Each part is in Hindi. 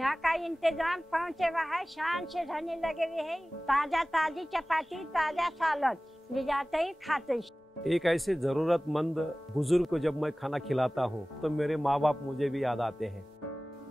यहाँ का इंतज़ाम पहुँचे हुआ है? शान से रहने लगे हुए है। ताज़ा ताजी चपाती, ताज़ा सालन। ले जाते ही खाते। एक ऐसे जरूरतमंद बुज़ुर्ग को जब मैं खाना खिलाता हूँ तो मेरे माँ बाप मुझे भी याद आते हैं।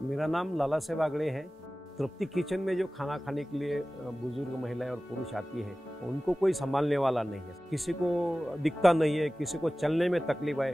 मेरा नाम लाला से वागड़े है। तृप्ति किचन में जो खाना खाने के लिए बुज़ुर्ग महिलाएँ और पुरुष आती है, उनको कोई संभालने वाला नहीं है। किसी को दिखता नहीं है, किसी को चलने में तकलीफ़ है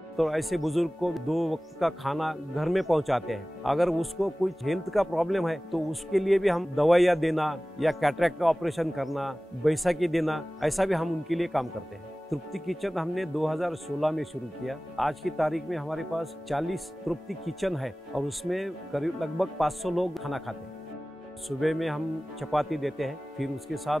तो ऐसे बुज़ुर्ग को दो वक्त का खाना घर में पहुंचाते हैं। अगर उसको कुछ हेल्थ का प्रॉब्लम है तो उसके लिए भी हम दवाइयाँ देना या कैटरेक्ट का ऑपरेशन करना, बैसाखी देना, ऐसा भी हम उनके लिए काम करते हैं। तृप्ति किचन हमने 2016 में शुरू किया। आज की तारीख में हमारे पास 40 तृप्ति किचन है और उसमें करीब लगभग 500 लोग खाना खाते हैं। सुबह में हम चपाती देते हैं, फिर उसके साथ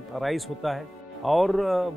राइस होता है। और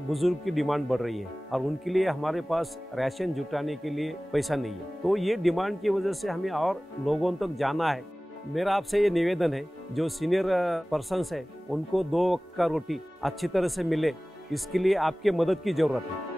बुज़ुर्ग की डिमांड बढ़ रही है और उनके लिए हमारे पास राशन जुटाने के लिए पैसा नहीं है। तो ये डिमांड की वजह से हमें और लोगों तक जाना है। मेरा आपसे ये निवेदन है, जो सीनियर पर्सन है, उनको दो वक्त का रोटी अच्छी तरह से मिले, इसके लिए आपके मदद की ज़रूरत है।